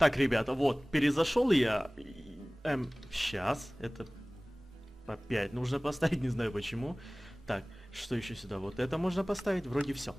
Так, ребята, вот, перезашел я. Эм, сейчас, это опять нужно поставить, не знаю почему. Так, что еще сюда? Вот это можно поставить, вроде все.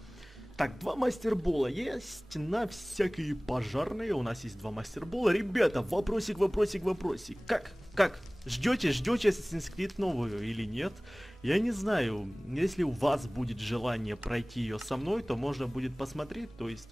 Так, два мастербола есть на всякие пожарные. У нас есть два мастербола. Ребята, вопросик, вопросик, вопросик. Как? Как? Ждете, ждете Assassin's Creed новую или нет? Я не знаю. Если у вас будет желание пройти ее со мной, то можно будет посмотреть, то есть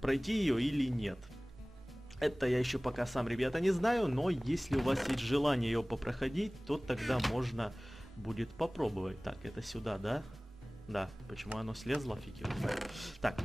пройти ее или нет. Это я еще пока сам, ребята, не знаю, но если у вас есть желание ее попроходить, то тогда можно будет попробовать. Так, это сюда, да? Да, почему оно слезло, фиг его Так,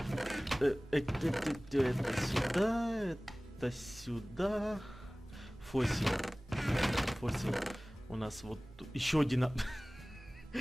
э, э, э, это сюда, это сюда. Фосил. Фосил. У нас вот еще один...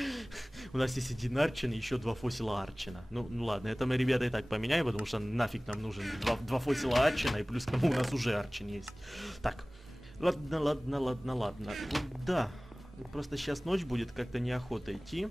У нас есть один Арчин и еще два фосила Арчина. Ну, ну ладно, это мы, ребята, и так поменяем, потому что нафиг нам нужен два, два фосила Арчина, и плюс к тому у нас уже Арчин есть. Так, ладно, ладно, ладно, ладно. Куда? Просто сейчас ночь будет, как-то неохота идти.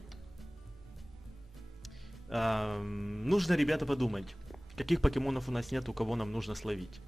Эм, нужно, ребята, подумать, каких покемонов у нас нет, у кого нам нужно словить.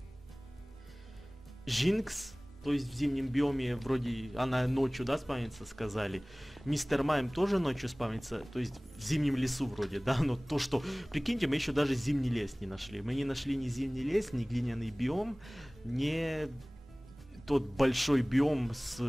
Жинкс, то есть в зимнем биоме вроде она ночью, да, спавнится, сказали. Мистер Майм тоже ночью спавнится, то есть в зимнем лесу вроде, да, но то, что, прикиньте, мы еще даже зимний лес не нашли. Мы не нашли ни зимний лес, ни глиняный биом, ни тот большой биом с...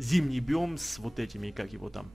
Зимний биом с вот этими, как его там,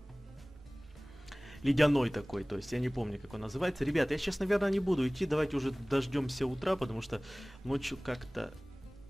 ледяной такой, то есть я не помню, как он называется. Ребята, я сейчас, наверное, не буду идти, давайте уже дождемся утра, потому что ночью как-то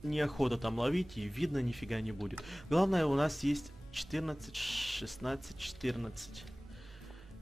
неохота там ловить, и видно нифига не будет. Главное, у нас есть 14, 16, 14.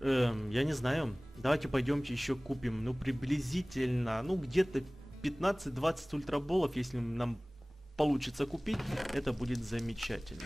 Эм, я не знаю, давайте пойдемте еще купим, ну, приблизительно, ну, где-то 15-20 ультраболов, если нам получится купить, это будет замечательно.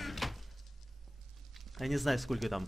Я не знаю, сколько там,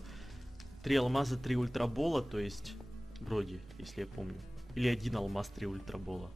Три алмаза, три ультрабола, то есть, вроде, если я помню. Или один алмаз, три ультрабола.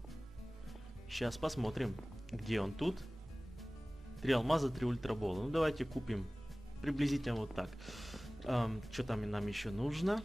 Сейчас посмотрим, где он тут. Три алмаза, три ультрабола. Ну, давайте купим приблизительно вот так. Эм, что там нам еще нужно?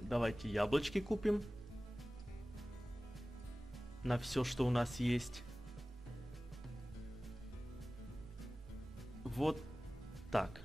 Давайте яблочки купим. На все, что у нас есть. Вот так.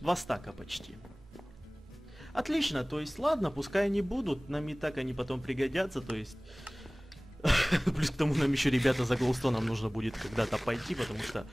Два стака почти. Отлично, то есть ладно, пускай они будут, нам и так они потом пригодятся, то есть... Плюс к тому нам еще, ребята, за Голстоном нужно будет когда-то пойти, потому что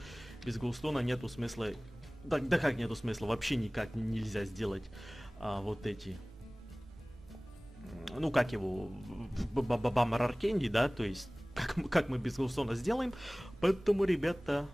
без Голстона нету смысла... Да, да как нету смысла? Вообще никак нельзя сделать а, вот эти... Ну как его... Бамар Аркенди, да, то есть... Как, как мы без Голстона сделаем? Поэтому, ребята,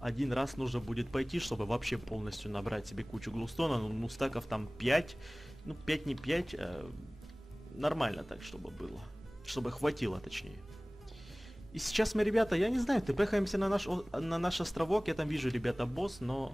один раз нужно будет пойти, чтобы вообще полностью набрать себе кучу глустона. Ну, ну стаков там 5. Ну, 5 не 5. А нормально так, чтобы было. Чтобы хватило, точнее. И сейчас мы, ребята, я не знаю, тпхаемся на наш, на наш островок. Я там вижу, ребята, босс, но...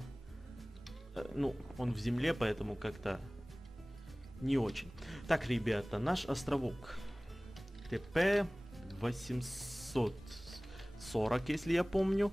Э, ну, он в земле, поэтому как-то не очень. Так, ребята, наш островок. ТП 840, если я помню.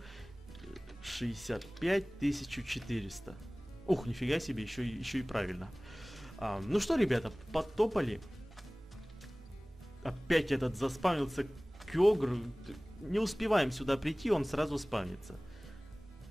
65 1400. Ух, нифига себе, еще, еще и правильно. А, ну что, ребята, подтопали. Опять этот заспавнился Кёгр. Не успеваем сюда прийти, он сразу спавнится.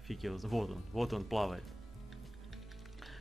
Фиг его, вот он, вот он плавает.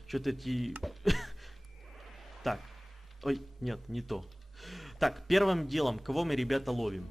Что-то эти... так, ой, нет, не то. Так, первым делом, кого мы, ребята, ловим?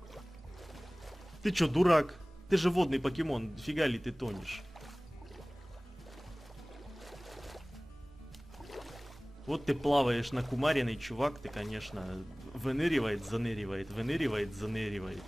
Ты чё, дурак? Ты же водный покемон, фига ли ты тонешь? Вот ты плаваешь на кумариной, чувак, ты, конечно, выныривает, заныривает, выныривает, заныривает.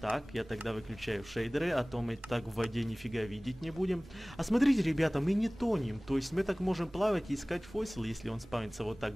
Так, я тогда выключаю шейдеры, а то мы так в воде нифига видеть не будем. А смотрите, ребята, мы не тонем. То есть мы так можем плавать и искать фосил, если он спавнится вот так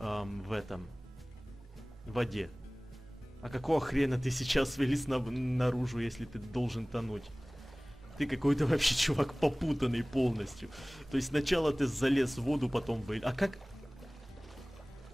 эм, в этом в воде. А какого хрена ты сейчас вылез на наружу, если ты должен тонуть? Ты какой-то вообще чувак попутанный полностью. То есть сначала ты залез в воду, потом вылез. А как...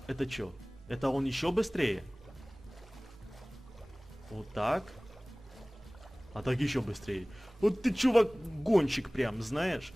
Это что? Это он еще быстрее? Вот так. А так еще быстрее. Вот ты, чувак, гонщик прям, знаешь?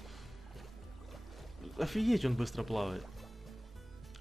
Офигеть, он быстро плавает.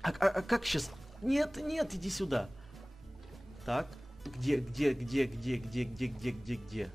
А, а, а как сейчас? Нет, нет, иди сюда. Так. Где, где, где, где, где, где, где, где, где?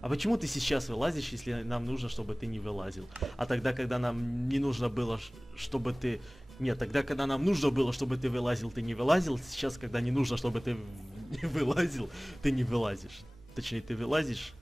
А почему ты сейчас вылазишь, если нам нужно, чтобы ты не вылазил? А тогда, когда нам не нужно было, чтобы ты... Нет, тогда, когда нам нужно было, чтобы ты вылазил, ты не вылазил. Сейчас, когда не нужно, чтобы ты вылазил, ты не вылазишь. Точнее, ты вылазишь,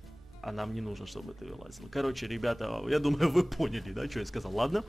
а нам не нужно, чтобы ты вылазил. Короче, ребята, я думаю, вы поняли, да, что я сказал. Ладно.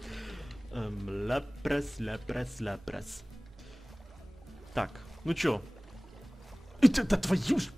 Эм, ляпрес, ляпрес, ляпрес. Так, ну чё? Это, это твою ж...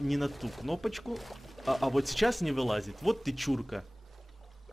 Не на ту кнопочку. А, а вот сейчас не вылазит. Вот ты чурка.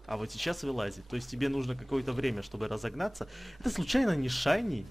А вот сейчас вылазит. То есть тебе нужно какое-то время, чтобы разогнаться. Это случайно не шайни?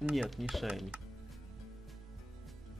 Нет, не шайни.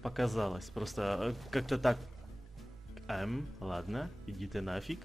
Показалось. Просто э, как-то так... Эм, ладно, иди ты нафиг.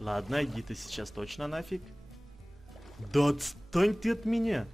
Ладно, иди ты сейчас точно нафиг. Да отстань ты от меня!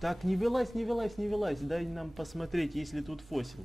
Так, не вылазь, не вылазь, не вылазь. Дай нам посмотреть, есть ли тут фосил.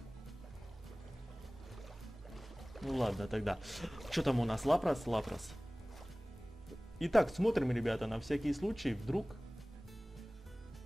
Ну ладно, тогда. Что там у нас? Лапрос? Лапрос. Итак, смотрим, ребята, на всякий случай. Вдруг...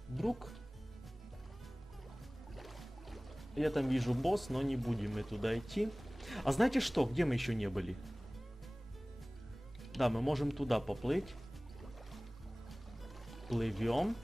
Вдруг... Я там вижу босс, но не будем мы туда идти. А знаете что? Где мы еще не были? Да, мы можем туда поплыть. Плывем.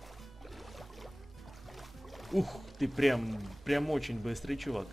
Ух, ты прям, прям очень быстрый чувак.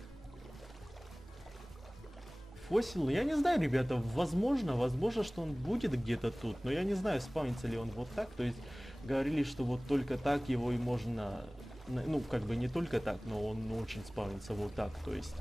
Фосил, я не знаю, ребята, возможно, возможно, что он будет где-то тут, но я не знаю, спавнится ли он вот так, то есть говорили, что вот только так его и можно, ну, как бы не только так, но он очень спавнится вот так, то есть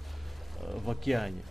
э, в океане.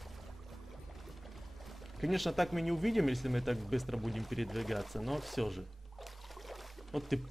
Конечно, так мы не увидим, если мы так быстро будем передвигаться, но все же. Вот ты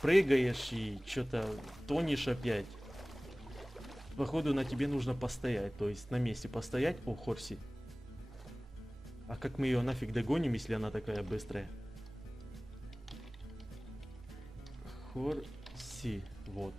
прыгаешь и что-то тонешь опять. Походу на тебе нужно постоять, то есть на месте постоять. О, Хорси. А как мы ее нафиг догоним, если она такая быстрая? Хорси. Вот.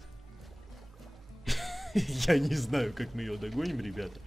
Я не знаю, как мы ее догоним, ребята.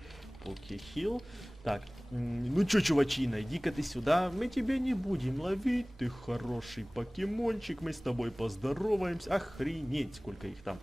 Покехил. Так, ну чё, чувачина, иди-ка ты сюда, мы тебя не будем ловить, ты хороший покемончик, мы с тобой поздороваемся, охренеть, сколько их там.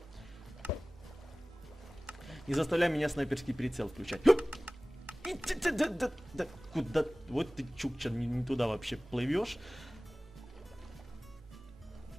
Не заставляй меня снайперский прицел включать. Куда? Вот ты, Чукча, не, не туда вообще плывешь.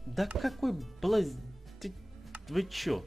Да какой блаз... Ты... Вы чё?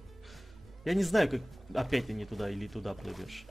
Я не знаю, как... Опять ты не туда или туда плывешь.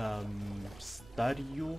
Эм, старью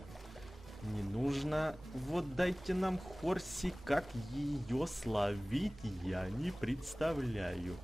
не нужно. Вот дайте нам Хорси, как ее словить, я не представляю.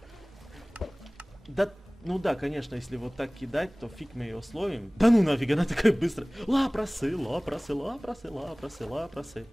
Да ну да, конечно, если вот так кидать, то фиг мы ее словим. Да ну нафиг, она такая быстрая. Лапросы, лапросы, лапросы, лапросы, лапросы.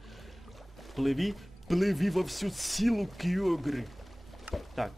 Плыви, плыви во всю силу, Кьогры. Так,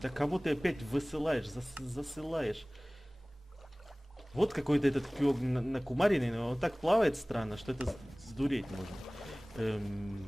да кого ты опять высылаешь, зас засылаешь? Вот какой-то этот Кьог на, на но он так плавает странно, что это сдуреть можно. Эм,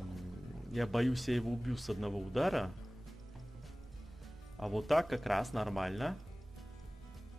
я боюсь, я его убью с одного удара. А вот так как раз нормально.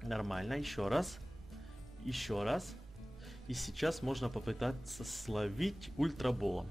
Нормально, еще раз. Еще раз. И сейчас можно попытаться словить ультраболом.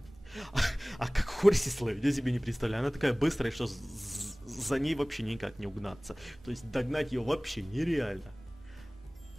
А, а как Хорси словить, я себе не представляю. Она такая быстрая, что за ней вообще никак не угнаться. То есть догнать ее вообще нереально.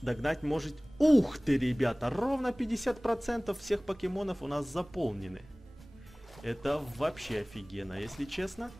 Догнать может... Ух ты, ребята! Ровно 50% всех покемонов у нас заполнены. Это вообще офигенно, если честно.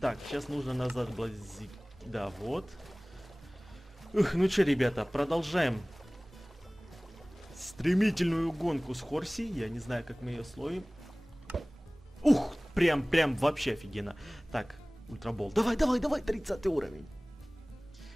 Так, сейчас нужно назад блазик. Да, вот. Ух, ну что, ребята, продолжаем стремительную гонку с Хорси. Я не знаю, как мы ее словим. Ух, прям, прям вообще офигенно. Так, ультрабол. Давай, давай, давай, 30 уровень.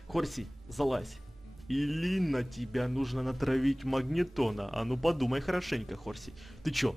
Хорси, залазь. Или на тебя нужно натравить магнетона. А ну подумай хорошенько, Хорси. Ты чё,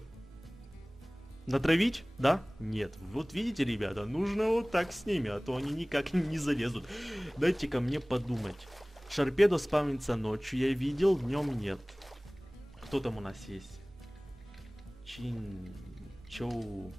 Натравить? Да? Нет. Вот видите, ребята, нужно вот так с ними, а то они никак не залезут. Дайте-ка мне подумать. Sharpedo спавнится ночью, я видел, днем нет. Кто там у нас есть? Chin... Chou...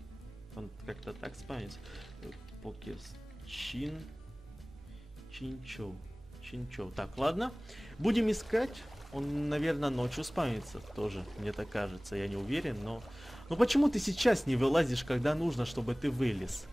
Он как-то так спавнится. Покерс... Chin... Chinchou. Chinchou. Так, ладно. Будем искать. Он, наверное, ночью спавнится тоже, мне так кажется. Я не уверен, но... Ну почему ты сейчас не вылазишь, когда нужно, чтобы ты вылез?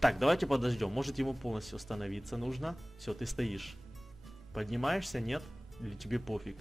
Так, давайте подождем. Может ему полностью остановиться нужно? Все, ты стоишь. Поднимаешься, нет? Или тебе пофиг?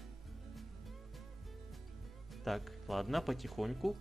Так, ладно, потихоньку.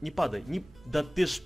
Не падай, не... Да ты ж...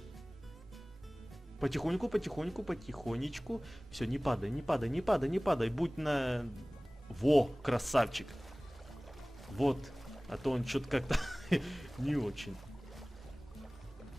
Потихоньку, потихоньку, потихонечку. Все, не падай, не падай, не падай, не падай. Будь на... Во, красавчик. Вот. А то он что-то как-то не очень.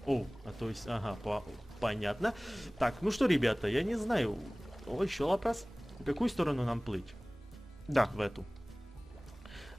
О, а то есть, ага, по понятно. Так, ну что, ребята, я не знаю. О, еще вопрос. В какую сторону нам плыть? Да, в эту.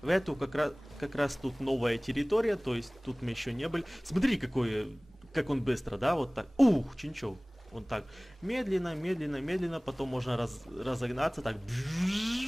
В эту как раз, как раз тут новая территория, то есть тут мы еще не были. Смотри, какой, как он быстро, да, вот так. Ух, чинчоу. Он так медленно, медленно, медленно, потом можно раз, разогнаться, так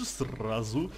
сразу.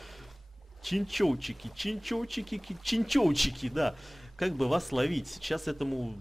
Чинчоучики, чинчоучики, чинчоучики, да. Как бы вас ловить? Сейчас этому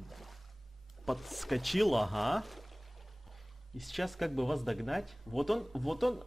подскочил, ага. И сейчас как бы вас догнать. Вот он, вот он.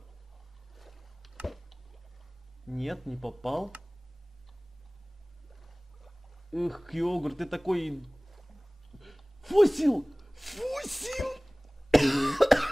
Нет, не попал. Эх, Кьогур, ты такой... Фосил! Фосил!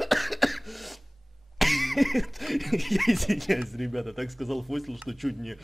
Я извиняюсь, ребята, так сказал Фосил, что чуть не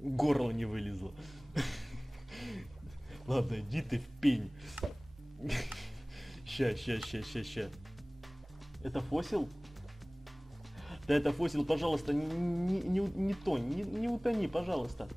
горло не вылезло. Ладно, иди ты в пень. Ща, ща, ща, ща, ща. Это Фосил? Да это Фосил, пожалуйста, не, не, не, не то, не, не утони, пожалуйста.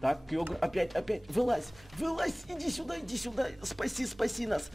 Так, Кьогр, опять, опять, вылазь, вылазь, иди сюда, иди сюда, спаси, спаси нас.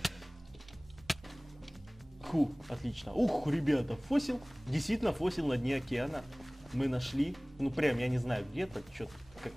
Фу, отлично. Ух, ребята, фосил, действительно фосил на дне океана. Мы нашли, ну прям, я не знаю, где-то, что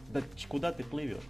да, куда ты плывешь.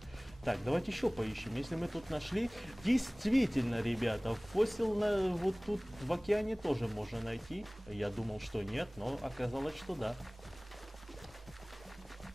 Так, давайте еще поищем. Если мы тут нашли, действительно, ребята, фосил на, вот тут в океане тоже можно найти. Я думал, что нет, но оказалось, что да.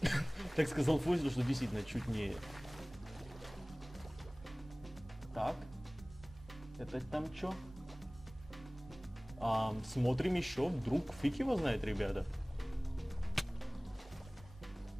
Так сказал Фосил, что действительно чуть не... Так. Это там что? А, смотрим еще, вдруг фиг его знает, ребята.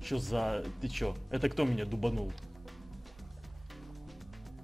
Что за... Ты чё? Это кто меня дубанул?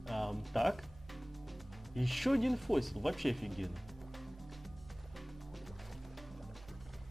А, так. Еще один фосил, вообще офигенно.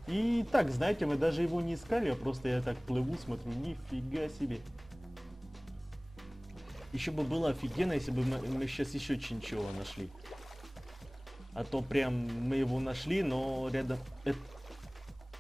И так, знаете, мы даже его не искали, а просто я так плыву, смотрю, нифига себе. Еще бы было офигенно, если бы мы, мы сейчас еще чинчего нашли. А то прям мы его нашли, но рядом... Это,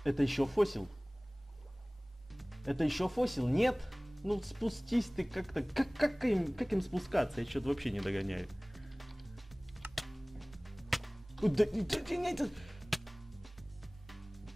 это еще фосил? Это еще фосил? Нет? Ну спустись ты как-то... Как, как, им, как им спускаться? Я что-то вообще не догоняю. Да,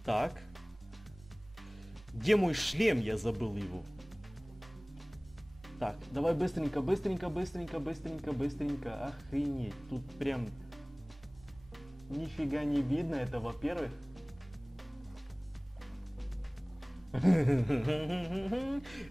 так. Где мой шлем? Я забыл его. Так, давай быстренько, быстренько, быстренько, быстренько, быстренько. Охренеть. Тут прям Нифига не видно, это во-первых.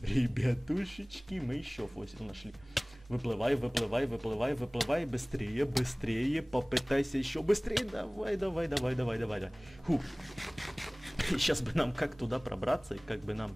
Ребятушечки, мы еще фосил нашли. Выплывай, выплывай, выплывай, выплывай, быстрее, быстрее, попытайся еще быстрее, давай, давай, давай, давай, давай, давай. Фу. Сейчас бы нам как туда пробраться и как бы нам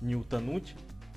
не утонуть.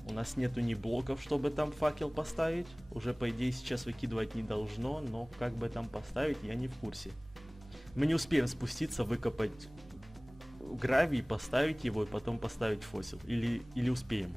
У нас нету ни блоков, чтобы там факел поставить. Уже, по идее, сейчас выкидывать не должно, но как бы там поставить, я не в курсе. Мы не успеем спуститься, выкопать гравий, поставить его и потом поставить фосил. Или, или успеем.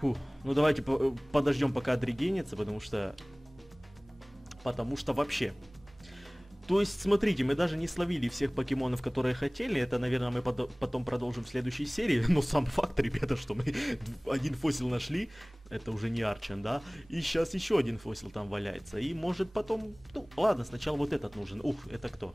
Фу. Ну давайте подождем пока отрегенится, потому что... Потому что вообще то есть, смотрите, мы даже не словили всех покемонов, которые хотели. Это, наверное, мы потом продолжим в следующей серии. Но сам факт, ребята, что мы один фосил нашли, это уже не Арчен, да? И сейчас еще один фосил там валяется. И может потом... Ну, ладно, сначала вот этот нужен. Ух, это кто?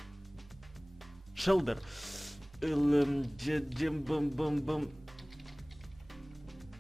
Шелдер.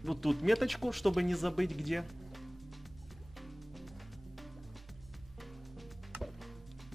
Вот тут меточку, чтобы не забыть где.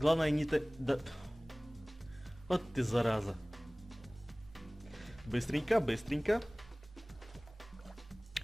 Главное не то... Да... Вот ты зараза. Быстренько, быстренько.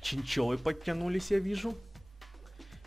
Чинчевы подтянулись, я вижу.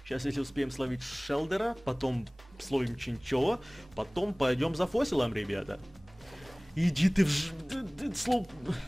Сейчас, если успеем словить Шелдера, потом словим Чинчева, потом пойдем за фосилом, ребята. Иди ты в... ж-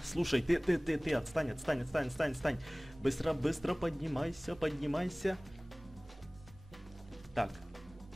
Слушай, ты, ты, ты, ты, отстань, отстань, отстань, отстань, отстань. Быстро, быстро поднимайся, поднимайся. Так,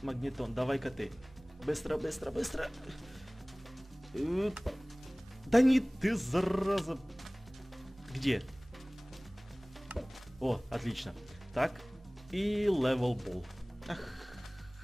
Magneton, давай-ка ты. Быстро, быстро, быстро. Да не ты, зараза. Где? О, отлично. Так, и level ball. Ах,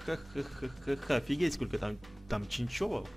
ха-ха-ха-ха, офигеть, сколько там, там Chinchou ов.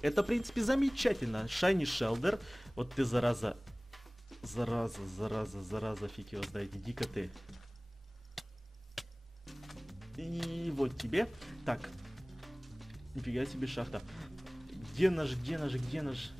Это, в принципе, замечательно. Shiny Shellder. Вот ты, зараза. Зараза, зараза, зараза, фиг его знает. Иди-ка ты. И вот тебе. Так. Нифига себе шахта. Где наш, где наш, где наш?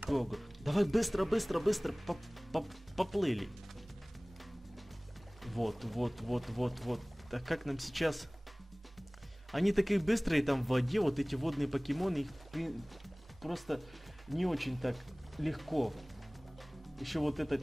Кого? Давай быстро, быстро, быстро. Поп- поп- Поплыли. Вот, вот, вот, вот, вот. Так как нам сейчас... Они такие быстрые там в воде, вот эти водные покемоны, их просто не очень так легко. Еще вот этот...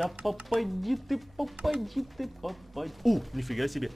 Да попади ты, попади ты, попади. У, нифига себе.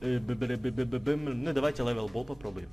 Э. Ну давайте level ball попробуем.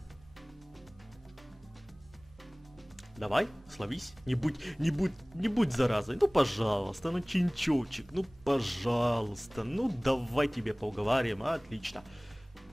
Давай, словись. Не будь, не будь, не будь заразой. Ну, пожалуйста, ну, чинчочек, ну, пожалуйста. Ну, давай тебе поуговариваем. Отлично.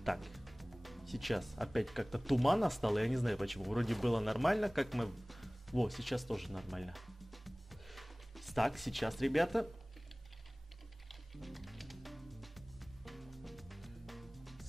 Так, сейчас опять как-то тумана стало, я не знаю почему. Вроде было нормально, как мы... Во, сейчас тоже нормально. Так, сейчас, ребята.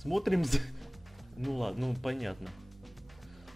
Смотрим за... Ну ладно, ну понятно.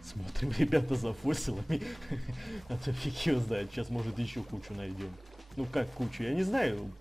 Смотрим, ребята, за фосилами. А то фиг его знает, сейчас может еще кучу найдем. Ну как кучу, я не знаю.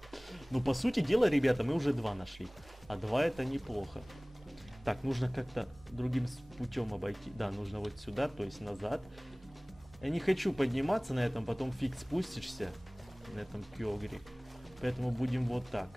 Ну по сути дела, ребята, мы уже два нашли. А два это неплохо. Так, нужно как-то другим путем обойти. Да, нужно вот сюда, то есть назад. Я не хочу подниматься на этом, потом фиг спустишься на этом кёгре. Поэтому будем вот так.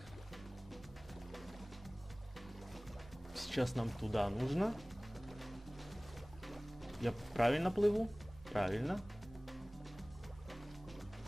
Сейчас нам туда нужно. Я правильно плыву? Правильно.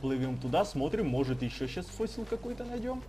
Плывем туда, смотрим, может еще сейчас фосил какой-то найдем.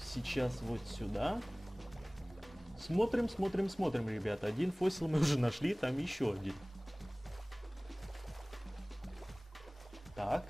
Сейчас вот сюда. Смотрим, смотрим, смотрим, ребята. Один фосил мы уже нашли, там еще один. Так.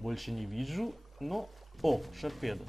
Больше не вижу, но... О, шарпеда.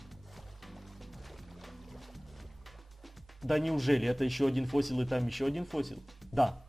Да неужели? Это еще один фосил и там еще один фосил? Да.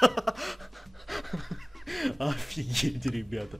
Офигеть, ребята.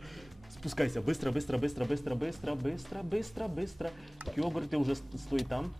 Спускайся. Быстро, быстро, быстро, быстро, быстро, быстро, быстро, быстро. Кёбр, ты уже стой там.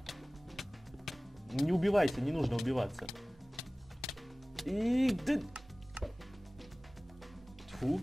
Не убивайся, не нужно убиваться. И ты... Тьфу,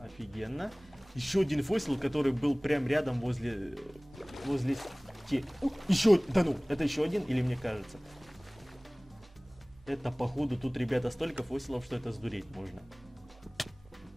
офигенно. Еще один фосил, который был прям рядом возле... Возле те... Еще... Да ну, это еще один или мне кажется? Это походу тут, ребята, столько фосилов, что это сдуреть можно.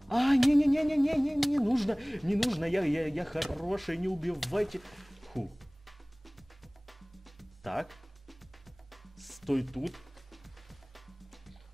А, не-не-не-не-не-не, не нужно, не нужно, я, я, я хороший, не убивайте. Фу. Так. Стой тут.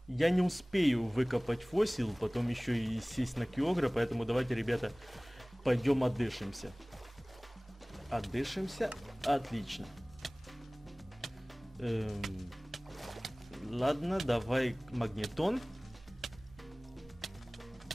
Я не успею выкопать фосил, потом еще и сесть на Киогра, поэтому давайте, ребята, пойдем отдышимся. Отдышимся. Отлично. Эм, ладно, давай магнитон.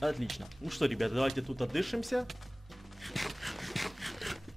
Отлично. Ну что, ребята, давайте тут отдышимся.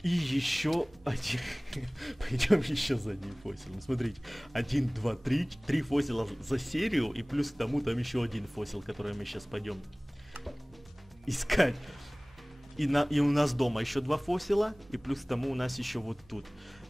И еще один. Пойдем еще за одним фосилом. Смотрите. Один, два, три. Три фосила за серию. И плюс к тому там еще один фосил, который мы сейчас пойдем искать. И, на, и у нас дома еще два фосила. И плюс к тому у нас еще вот тут.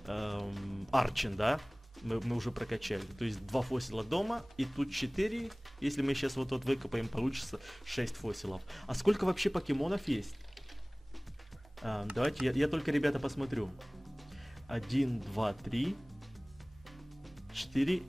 эм, Арчин, да? Мы, мы уже прокачали. То есть два фосила дома. И тут четыре. Если мы сейчас вот вот выкопаем, получится 6 фосилов. А сколько вообще покемонов есть? А, давайте, я, я только, ребята, посмотрю. 1, 2, 3, 4,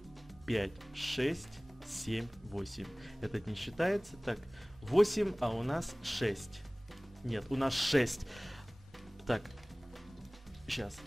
5, 6, 7, 8. Этот не считается. Так, 8, а у нас 6. Нет, у нас 6. Так, сейчас.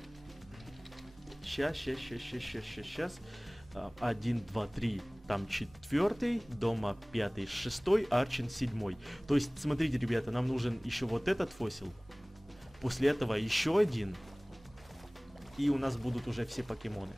Сейчас, сейчас, сейчас, сейчас, сейчас, сейчас, сейчас. 1, 2, 3, там четвертый, дома пятый, шестой, Арчин седьмой. То есть, смотрите, ребята, нам нужен еще вот этот фосил. После этого еще один. И у нас будут уже все покемоны.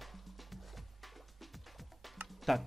Так,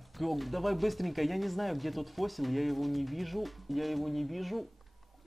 давай быстренько. Я не знаю, где тут фосил. Я его не вижу. Я его не вижу.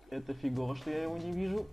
Это фигово, что я его не вижу.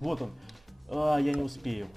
Вот он. А, я не успею.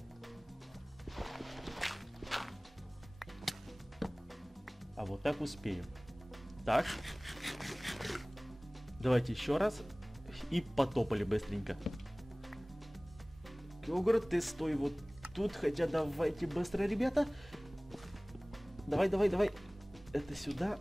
А вот так успею. Так. Давайте еще раз. И потопали быстренько. Кёгр, ты стой вот тут, хотя давайте быстро, ребята. Давай, давай, давай. Это сюда.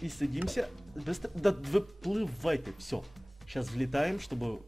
И садимся. Быстро. Да выплывай ты. Все. Сейчас влетаем, чтобы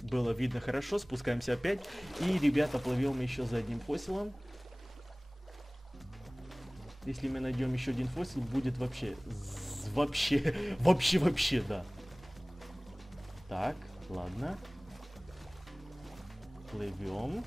было видно хорошо. Спускаемся опять. И, ребята, плывем еще за одним фосилом. Если мы найдем еще один фосил, будет вообще... Вообще, вообще, вообще, да. Так, ладно. Плывем.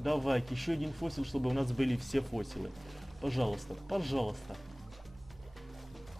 Давайте, еще один фосил, чтобы у нас были все фосилы. Пожалуйста, пожалуйста.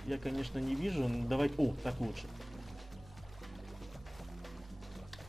Я, конечно, не вижу, но давай... О, так лучше.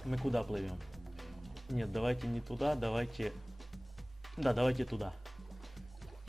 Мы куда плывем? Нет, давайте не туда, давайте... Да, давайте туда.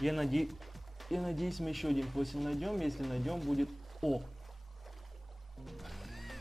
Я надеюсь... Я надеюсь, мы еще один фосил найдем. Если найдем, будет... О!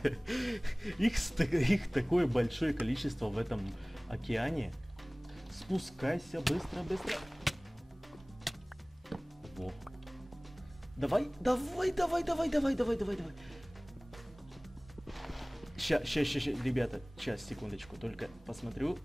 их, их такое большое количество в этом океане. Спускайся быстро, быстро. Во. Давай, давай, давай, давай, давай, давай, давай, давай. Ща, ща, ща, ща, ребята, сейчас, секундочку, только посмотрю.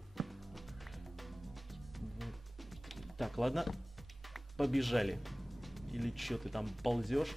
Так, ладно. Побежали. Или что ты там ползешь?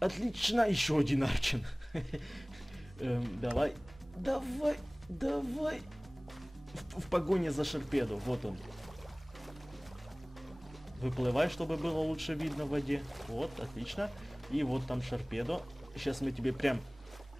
Отлично, еще один Арчин. эм, давай, давай, давай. В, в погоне за Шарпеду, вот он. Выплывай, чтобы было лучше видно в воде. Вот, отлично. И вот там Шарпедо. Сейчас мы тебе прям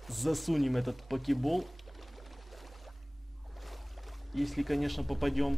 засунем этот покебол. Если, конечно, попадем.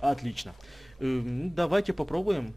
Отлично. Эм, давайте попробуем.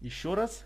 Еще раз.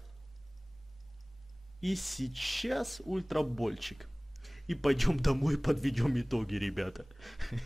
И сейчас ультрабольчик. И пойдем домой подведем итоги, ребята.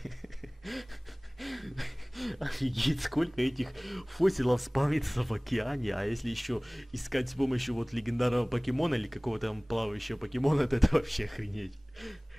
Офигеть, сколько этих фосилов спавнится в океане, а если еще искать с помощью вот легендарного покемона или какого-то там плавающего покемона, то это вообще охренеть.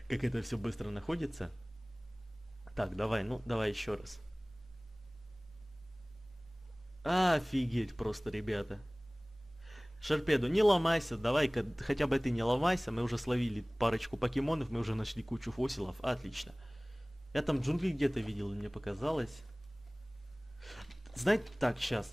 Как это все быстро находится. Так, давай, ну, давай еще раз. Офигеть просто, ребята. Шарпеду, не ломайся, давай-ка, хотя бы ты не ломайся, мы уже словили парочку покемонов, мы уже нашли кучу фосилов, отлично. Я там джунгли где-то видел, мне показалось. Знаете, так, сейчас.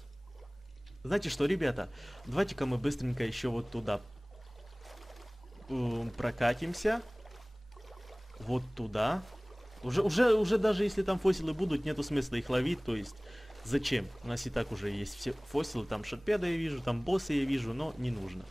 Знаете что, ребята, давайте-ка мы быстренько еще вот туда прокатимся. Вот туда. Уже, уже, уже даже если там фосилы будут, нету смысла их ловить, то есть зачем? У нас и так уже есть все фосилы, там шарпеда я вижу, там боссы я вижу, но не нужно.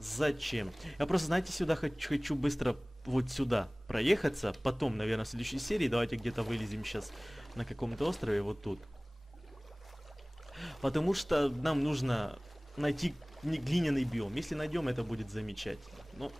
Зачем? Я просто, знаете, сюда хочу, хочу быстро вот сюда проехаться. Потом, наверное, в следующей серии давайте где-то вылезем сейчас на каком-то острове вот тут. Потому что нам нужно найти глиняный биом. Если найдем, это будет замечательно. Но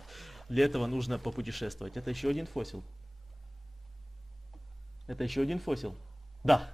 для этого нужно попутешествовать. Это еще один фосил. Это еще один фосил. Да.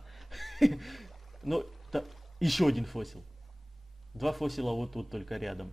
Ну, еще один фосил. Два фосила вот тут только рядом.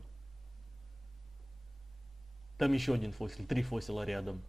Там еще один фосил, три фосила рядом.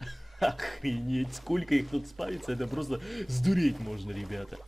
Охренеть, сколько их тут спавится, это просто сдуреть можно, ребята.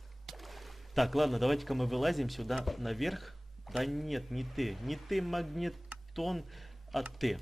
Так, ладно, давайте-ка мы вылазим сюда наверх. Да нет, не ты, не ты, магнетон, а ты.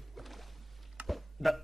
Да.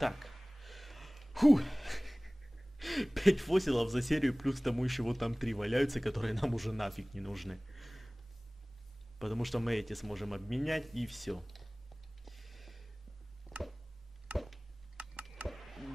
Так. Фу. Пять фосилов за серию, плюс тому еще вот там три валяются, которые нам уже нафиг не нужны. Потому что мы эти сможем обменять и все.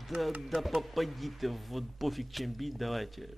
Да, да попади ты, вот пофиг чем бить, давайте.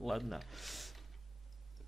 Ладно.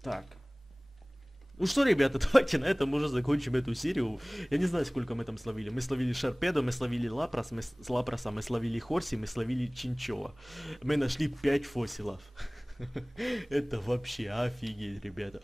Так. Ну что, ребята, давайте на этом уже закончим эту серию. Я не знаю, сколько мы там словили. Мы словили Шарпедо, мы словили Лапрос, мы с Лапроса, мы словили Хорси, мы словили Чинчова. Мы нашли 5 фосилов. Это вообще офигеть, ребята.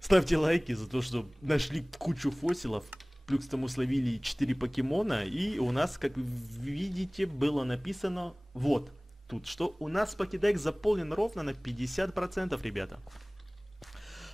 Ставьте лайки за то, что нашли кучу фосилов. Плюс тому словили 4 покемона. И у нас, как видите, было написано вот тут, что у нас покедек заполнен ровно на 50%, ребята.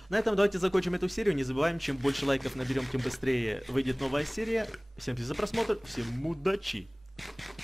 На этом давайте закончим эту серию. Не забываем, чем больше лайков наберем, тем быстрее выйдет новая серия. Всем спасибо за просмотр, всем удачи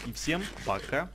и всем пока.